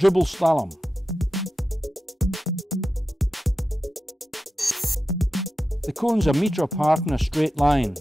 Dribble slalom. The cone's a metre apart in a straight line.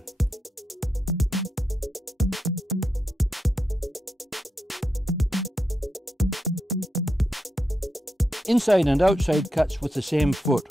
Inside and outside cuts with the same foot.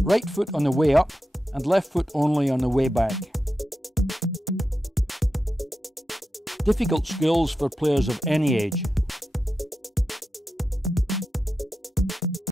Right foot on the way up and left foot only on the way back. Difficult skills for players of any age.